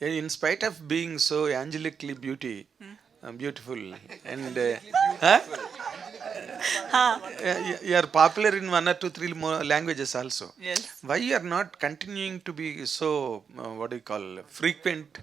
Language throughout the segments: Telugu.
In spite of being so angelically beautiful, and you are popular in one or two, three more languages also. Yes. Why you are not continuing to be so uh, frequent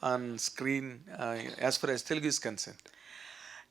on screen uh, as far as Telugu is concerned?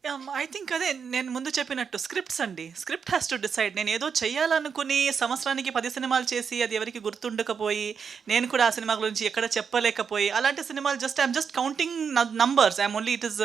I um, think అదే నేను ముందు చెప్పినట్టు స్క్రిప్ట్స్ అండి స్క్రిప్ట్ హ్యాస్ టు డిసైడ్ నేను ఏదో చేయాలనుకుని సంవత్సరానికి పది సినిమాలు చేసి అది ఎవరికి గుర్తుండకపోయి నేను కూడా ఆ సినిమా గురించి ఎక్కడ చెప్పలేకపోయి అలాంటి సినిమాలు just I'm just counting numbers I'm only it is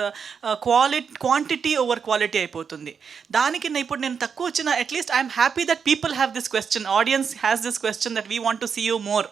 quality quantity over quality అయిపోతుంది దానికి ఇప్పుడు నేను తక్కువ వచ్చిన at least I'm happy that people have this question audience has this question that we want to see you more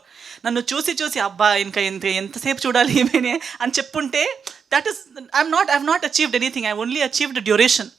నన్ను చూసి చూసి అబ్బా ఇంకా ఎంత ఎంతసేపు చూడాలి ఏమైనా అని చెప్పుంటే that is I'm not I not achieved anything I only achieved duration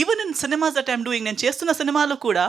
even in cinemas that I'm doing నేను చేస్తున్న సినిమాలు కూడా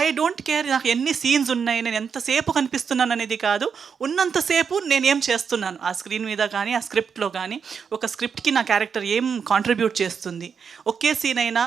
ఐ డోంట్ కేర్ నాకు ఎన్ని సీన్స్ ఉన్నాయి నేను ఎంతసేపు కనిపిస్తున్నాను అనేది కాదు ఉన్నంతసేపు నేనేం చేస్తున్నాను ఆ స్క్రీన్ మీద కానీ ఆ స్క్రిప్ట్లో కానీ ఒక స్క్రిప్ట్కి నా క్యారెక్టర్ ఏం కాంట్రిబ్యూట్ చేస్తుంది ఒకే సీన్ అయినా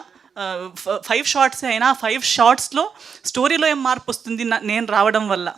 ఫైవ్ షార్ట్స్ అయినా ఫైవ్ షార్ట్స్లో స్టోరీలో ఏం మార్పు వస్తుంది నేను రావడం వల్ల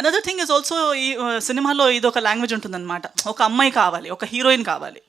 అనదర్ థింగ్ ఇస్ ఆల్సో ఈ సినిమాలో ఇది ఒక లాంగ్వేజ్ ఉంటుందన్నమాట ఒక అమ్మాయి కావాలి ఒక హీరోయిన్ కావాలి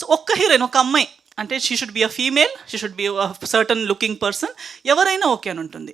సో ఒక్క హీరోయిన్ ఒక అమ్మాయి అంటే she should be a female she should be certain looking person ఎవరైనా ఓకే అని ఉంటుంది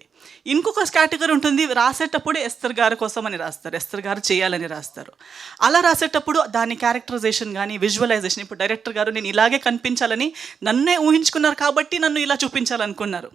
ఇంకొక కేటగిరీ ఉంటుంది రాసేటప్పుడు ఎస్తర్ గారి కోసం అని రాస్తారు ఎస్తర్ గారు చేయాలని రాస్తారు అలా రాసేటప్పుడు దాని క్యారెక్టరైజేషన్ కానీ విజువలైజేషన్ ఇప్పుడు డైరెక్టర్ గారు నేను ఇలాగే కనిపించాలని నన్నే ఊహించుకున్నారు కాబట్టి నన్ను ఇలా చూపించాలనుకున్నారు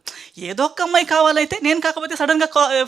ఏదో ఒక అమ్మాయి కావాలైతే నేను కాకపోతే సడన్గా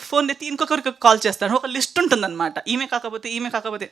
ఫోన్ ఎత్తి ఇంకొకరికి కాల్ చేస్తాను ఒక లిస్ట్ ఉంటుందన్నమాట ఈమె కాకపోతే ఈమె కాకపోతే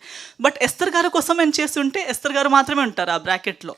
బట్ ఎస్తర్ గారి కోసం నేను చేస్తుంటే ఎస్తర్ గారు మాత్రమే ఉంటారు ఆ బ్రాకెట్లో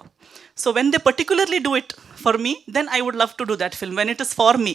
so when they particularly do it for me then I would love to do that film when it is for me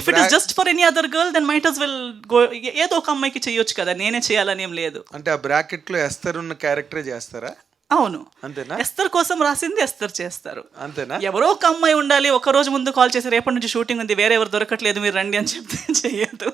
if it is just for any other girl then might as well go ఏదో ఒక అమ్మాయికి చేయొచ్చు కదా నేనే చేయాలని ఏం లేదు అంటే ఆ బ్రాకెట్ లో ఎస్తర్ ఉన్న క్యారెక్టర్ చేస్తారా అవును అంతేనా ఎస్తర్ కోసం రాసింది ఎస్తర్ చేస్తారు అంతేనా ఎవరో ఒక అమ్మాయి ఉండాలి ఒక రోజు ముందు కాల్ చేసి రేపటి నుంచి షూటింగ్ ఉంది వేరే ఎవరు దొరకట్లేదు మీరు రండి అని చెప్తే చేయదు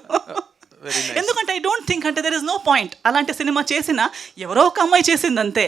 ఎందుకంటే ఐ డోంట్ థింక్ అంటే దెర్ ఇస్ నో పాయింట్ అలాంటి సినిమా చేసిన ఎవరో ఒక అమ్మాయి చేసింది అంతే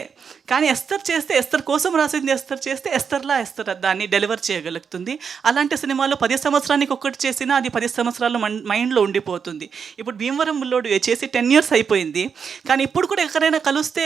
కానీ ఎస్తర్ చేస్తే ఎస్తర్ కోసం రాసింది ఎస్తర్ చేస్తే ఎస్తర్లా ఎస్తర్ దాన్ని డెలివర్ చేయగలుగుతుంది అలాంటి సినిమాలు పది సంవత్సరానికి ఒక్కటి చేసినా అది పది సంవత్సరాలు మైండ్లో ఉండిపోతుంది ఇప్పుడు భీమవరం ముల్లోడు చేసి టెన్ ఇయర్స్ అయిపోయింది కానీ ఇప్పుడు కూడా ఎక్కడైనా కలిస్తే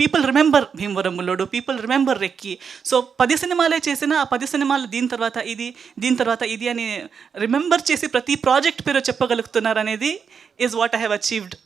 people remember Bhimavaram Bullodu people remember recce so పది సినిమాలే చేసినా ఆ పది సినిమాలు దీని తర్వాత ఇది దీని తర్వాత ఇది అని రిమెంబర్ చేసి ప్రతి ప్రాజెక్ట్ పేరు చెప్పగలుగుతున్నారు అనేది is what I have achieved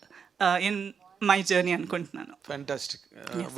in my journey అనుకుంటున్నాను fantastic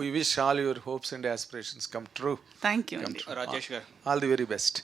we wish all your hopes and aspirations come true thank you Rajesh garu all the very best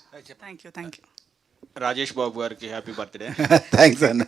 thank you thank you Rajesh Babu గారికి హ్యాపీ బర్త్డే థ్యాంక్స్ అన్న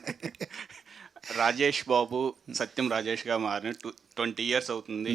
రాజేష్ బాబు సత్యం రాజేష్ గా మారిన ట్వంటీ ఇయర్స్ అవుతుంది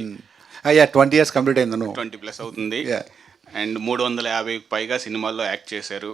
అయ్యా ట్వంటీ ఇయర్స్ కంప్లీట్ అయింది ట్వంటీ ప్లస్ అవుతుంది అండ్ మూడు వందల యాభై పైగా సినిమాల్లో యాక్ట్ చేశారు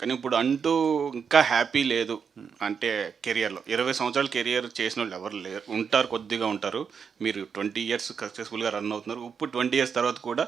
కానీ ఇప్పుడు అంటూ ఇంకా హ్యాపీ లేదు అంటే కెరియర్లో ఇరవై సంవత్సరాలు కెరియర్ చేసిన వాళ్ళు ఎవరు లేరు ఉంటారు కొద్దిగా ఉంటారు మీరు ట్వంటీ ఇయర్స్ సక్సెస్ఫుల్గా రన్ అవుతున్నారు ఇప్పుడు ట్వంటీ ఇయర్స్ తర్వాత కూడా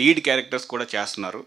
లీడ్ క్యారెక్టర్స్ కూడా చేస్తున్నారు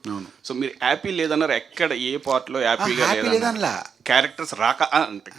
సో మీరు హ్యాపీ లేదన్నారు ఎక్కడ ఏ పార్ట్లో హ్యాపీగా లేదన్నా క్యారెక్టర్స్ రాక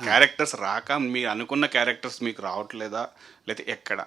క్యారెక్టర్స్ రాక మీరు అనుకున్న క్యారెక్టర్స్ మీకు రావట్లేదా లేకపోతే ఎక్కడ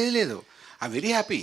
లేదు లేదు ఐ వెరీ హ్యాపీ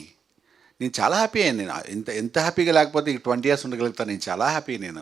నేను చాలా హ్యాపీ అయ్యాను నేను ఎంత ఎంత హ్యాపీగా లేకపోతే ఈ ట్వంటీ ఇయర్స్ ఉండగలుగుతాను నేను చాలా హ్యాపీ నేను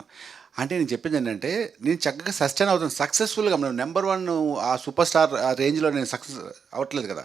అంటే నేను చెప్పింది ఏంటంటే నేను చక్కగా సస్టైన్ అవుతాను సక్సెస్ఫుల్గా నేను నెంబర్ వన్ ఆ సూపర్ స్టార్ ఆ రేంజ్లో నేను సక్సెస్ అవ్వట్లేదు కదా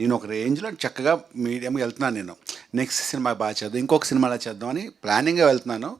నేను ఒక రేంజ్లో చక్కగా మీడియంగా వెళ్తున్నాను నేను నెక్స్ట్ సినిమా బాగా చేద్దాం ఇంకొక సినిమా అలా చేద్దామని ప్లానింగ్గా వెళ్తున్నాను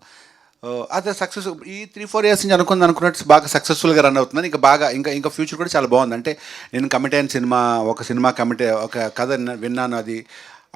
అదే సక్సెస్ ఈ త్రీ ఫోర్ ఇయర్స్ నుంచి అనుకుంది అనుకున్నట్టు బాగా సక్సెస్ఫుల్గా రన్ అవుతున్నాను ఇంకా బాగా ఇంకా ఇంకా ఫ్యూచర్ కూడా చాలా బాగుంది అంటే నేను కమిట్ అయిన సినిమా ఒక సినిమా కమిట్ ఒక కథ విన్నాను అది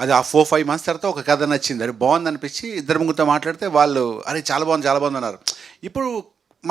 అది ఆ ఫోర్ ఫైవ్ మంత్స్ తర్వాత ఒక కథ నచ్చింది అది బాగుంది అనిపించి ఇద్దరు ముగ్గురితో మాట్లాడితే వాళ్ళు అరే చాలా బాగుంది చాలా బాగుంది అన్నారు ఇప్పుడు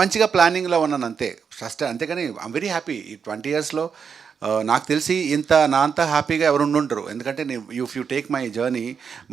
మంచిగా ప్లానింగ్లో ఉన్నాను అంతే ఫస్ట్ అంతేగాని ఐమ్ వెరీ హ్యాపీ ఈ ట్వంటీ ఇయర్స్లో నాకు తెలిసి ఇంత నా అంత హ్యాపీగా ఎవరు ఉండుంటారు ఎందుకంటే నేను you you take my journey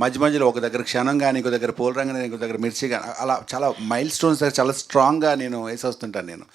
మధ్య మధ్యలో ఒక దగ్గర క్షణం కానీ ఇంకో దగ్గర రంగ కానీ ఇంకో దగ్గర మిర్చి కానీ అలా చాలా మైల్ స్టోన్స్ చాలా స్ట్రాంగ్గా నేను వేసి వస్తుంటాను నేను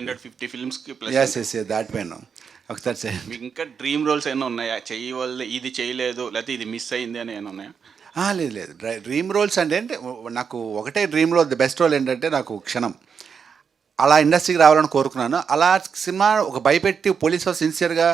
హండ్రెడ్ ఫిఫ్టీ ఫిల్మ్స్కి ఎస్ ఎస్ దాట్ పైన ఒకసారి చేయండి మీకు ఇంకా డ్రీమ్ రోల్స్ ఏమైనా ఉన్నాయా చేయవల్ల ఇది చేయలేదు లేకపోతే ఇది మిస్ అయింది అని ఏమైనా ఉన్నాయా లేదు లేదు డ్రీమ్ రోల్స్ అంటే అంటే నాకు ఒకటే dream role the best role ఏంటంటే నాకు క్షణం అలా ఇండస్ట్రీకి రావాలని కోరుకున్నాను అలా సినిమా ఒక భయపెట్టి వాళ్ళు సిన్సియర్గా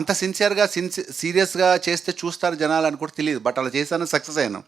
అంత సిన్సియర్గా సిన్సి సీరియస్గా చేస్తే చూస్తారు జనాలు అని కూడా తెలియదు బట్ అలా చేశాను సక్సెస్ అయ్యాను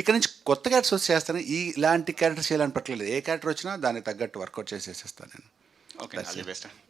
ఇక్కడ నుంచి కొత్త క్యారెక్టర్స్ వచ్చి చేస్తాను ఈ ఇలాంటి క్యారెక్టర్స్ చేయాలని పట్టలేదు ఏ క్యారెక్టర్ వచ్చినా దానికి తగ్గట్టు వర్కౌట్ చేసేసేస్తాను నేను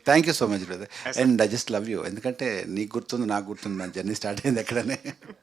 thank you so much brother and I just love you ఎందుకంటే నీకు గుర్తుంది నాకు గుర్తుంది నా జర్నీ స్టార్ట్ అయింది ఎక్కడనే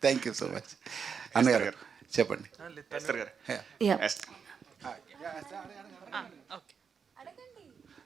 థ్యాంక్ యూ సో మచ్ అన్నగారు చెప్పండి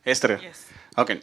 వేస్తారు ఓకే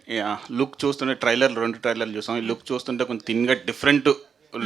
లుక్ చూస్తుంటే ట్రైలర్ రెండు ట్రైలర్లు చూసాం ఈ లుక్ చూస్తుంటే కొంచెం థిన్గా డిఫరెంట్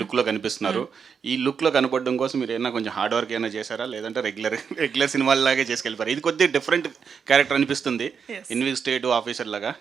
లుక్లో కనిపిస్తున్నారు hmm. ఈ లుక్లో కనపడడం కోసం మీరు ఏమైనా కొంచెం హార్డ్ వర్క్ ఏమైనా చేశారా లేదంటే రెగ్యులర్ రెగ్యులర్ సినిమాలాగే చేసుకెళ్ళిపోయారు ఇది కొద్దిగా డిఫరెంట్ క్యారెక్టర్ అనిపిస్తుంది ఇన్వెస్టేటివ్ ఆఫీసర్ లాగా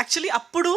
యాక్చువల్లీ అప్పుడు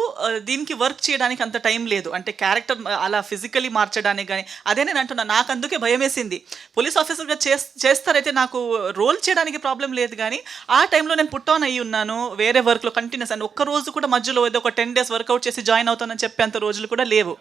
దీనికి వర్క్ చేయడానికి అంత టైం లేదు అంటే క్యారెక్టర్ అలా ఫిజికలీ మార్చడానికి కానీ అదే నేను అంటున్నా నాకు అందుకే భయం వేసింది పోలీస్ ఆఫీసర్గా చేస్తారైతే నాకు రోల్ చేయడానికి ప్రాబ్లం లేదు కానీ ఆ టైంలో నేను పుట్టాన్ అయ్యి ఉన్నాను వేరే వర్క్లో కంటిన్యూస్ అండ్ ఒక్క రోజు కూడా మధ్యలో ఏదో ఒక టెన్ డేస్ వర్కౌట్ చేసి జాయిన్ అవుతానని చెప్పేంత రోజులు కూడా లేవు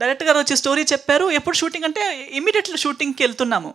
డైరెక్ట్ గారు వచ్చి స్టోరీ చెప్పారు ఎప్పుడు షూటింగ్ అంటే ఇమీడియట్లీ షూటింగ్కి వెళ్తున్నాము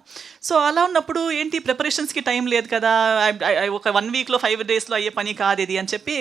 సో అలా ఉన్నప్పుడు ఏంటి ప్రిపరేషన్స్కి టైం లేదు కదా ఒక వన్ వీక్లో ఫైవ్ డేస్లో అయ్యే పని కాదు ఇది అని చెప్పి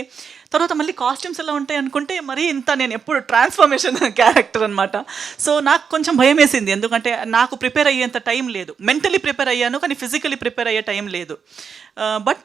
తర్వాత మళ్ళీ కాస్ట్ కాస్ట్యూమ్స్ ఎలా ఉంటాయి అనుకుంటే మరీ ఇంత నేను ఎప్పుడు ట్రాన్స్ఫర్మేషన్ క్యారెక్టర్ అనమాట సో నాకు కొంచెం భయం వేసింది ఎందుకంటే నాకు ప్రిపేర్ అయ్యేంత టైం లేదు మెంటలీ ప్రిపేర్ అయ్యాను కానీ ఫిజికలీ ప్రిపేర్ అయ్యే టైం లేదు but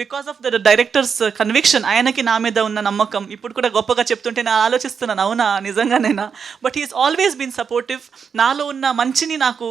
because of the director's conviction ఆయనకి నా మీద ఉన్న నమ్మకం ఇప్పుడు కూడా గొప్పగా చెప్తుంటే నేను ఆలోచిస్తున్నాను అవునా నిజంగానేనా but he's always been supportive నాలో ఉన్న మంచిని నాకు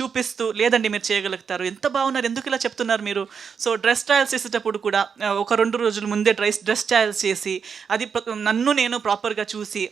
చూపిస్తూ లేదండి మీరు చేయగలుగుతారు ఎంత బాగున్నారు ఎందుకు ఇలా చెప్తున్నారు మీరు సో డ్రెస్ ట్రయల్స్ చేసేటప్పుడు కూడా uh, ఒక రెండు రోజుల ముందే డ్రెస్ డ్రెస్ ట్రయల్స్ చేసి అది నన్ను నేను ప్రాపర్గా చూసి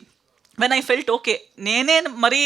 వెన్ ఐ ఫెల్ట్ ఓకే నేనే మరీ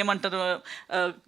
ఏమంటారు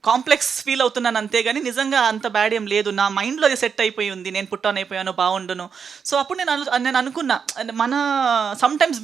కాంప్లెక్స్ ఫీల్ అవుతున్నాను అంతేగాని నిజంగా అంత బ్యాడ్ ఏం లేదు నా మైండ్లో అది సెట్ అయిపోయి ఉంది నేను పుట్టాన్ అయిపోయాను బాగుండును సో అప్పుడు నేను నేను అనుకున్నా మన సమ్టైమ్స్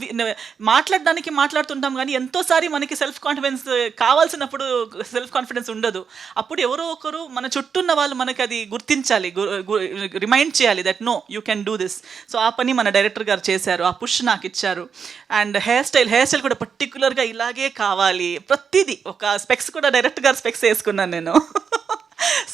మాట్లాడడానికి మాట్లాడుతుంటాం కానీ ఎంతోసారి మనకి సెల్ఫ్ కాన్ఫిడెన్స్ కావాల్సినప్పుడు సెల్ఫ్ కాన్ఫిడెన్స్ ఉండదు అప్పుడు ఎవరో ఒకరు మన చుట్టూ ఉన్న వాళ్ళు మనకి అది గుర్తించాలి రిమైండ్ చేయాలి that no you can do this so ఆ పని మన డైరెక్టర్ గారు చేశారు ఆ పుష్ నాకు ఇచ్చారు and hair style hair style కూడా కూడా పర్టికులర్గా ఇలాగే కావాలి ప్రతిదీ ఒక స్పెక్స్ కూడా డైరెక్ట్గా స్పెక్స్ వేసుకున్నాను నేను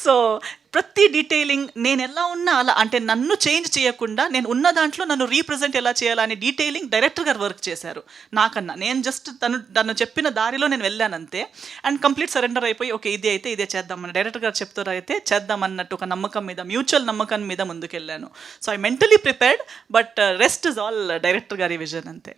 సో ప్రతి డీటెయిలింగ్ నేను ఎలా ఉన్నా అలా అంటే నన్ను చేంజ్ చేయకుండా నేను ఉన్న దాంట్లో నన్ను రీప్రజెంట్ ఎలా చేయాలని డీటెయిలింగ్ డైరెక్టర్ గారు వర్క్ చేశారు నాకన్నా నేను జస్ట్ తను తను చెప్పిన దారిలో నేను వెళ్ళానంతే అండ్ కంప్లీట్ సరెండర్ అయిపోయి ఓకే ఇది అయితే ఇదే చేద్దామని డైరెక్టర్ గారు చెప్తారు అయితే చేద్దామన్నట్టు ఒక నమ్మకం మీద మ్యూచువల్ నమ్మకం మీద ముందుకెళ్ళాను so I mentally prepared but rest is all director గారి విజన్ అంతే